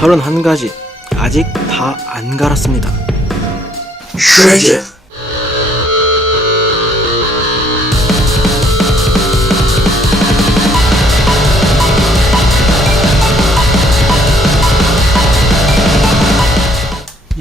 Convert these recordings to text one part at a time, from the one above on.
31가지 아직 다 안 갈았습니다. 쉐이제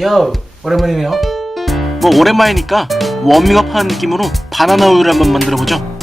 요 오랜만이네요. 뭐 오랜만이니까 워밍업 하는 느낌으로 바나나 우유를 한번 만들어 보죠.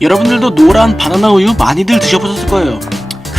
여러분들도 노란 바나나 우유 많이들 드셔보셨을 거예요.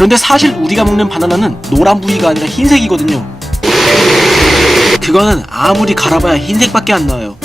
그런데 사실 우리가 먹는 바나나는 노란 부위가 아니라 흰색이거든요. 그거는 아무리 갈아봐야 흰색밖에 안 나와요.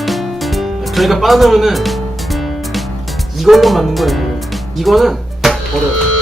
그러니까 바나나는 이걸로 만든 거예요. 이거는 어려워.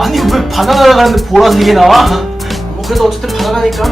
아니 왜 바나나를 가는데 보라색이 나와? 뭐 그래도 어쨌든 바나나니까.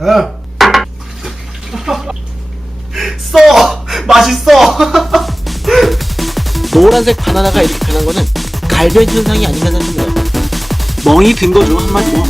야. 써 맛있어. 노란색 바나나가 이렇게 변한 거는 갈변 현상이 아닌가 생각합니다. 멍이 든 거죠 한마디로.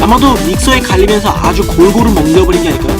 아마도 믹서에 갈리면서 아주 골고루 멍겨버린 게 아닐까요?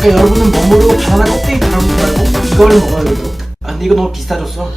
그러니까 여러분은 뭐 모르고 바나나 껍데기 갈아먹지 말고 이걸 먹어야 돼요. 아 근데 이거 너무 비싸졌어.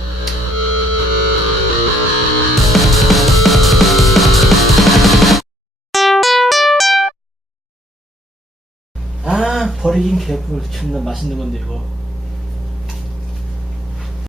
아 버리긴 개꿀 존나 맛있는 건데 이거.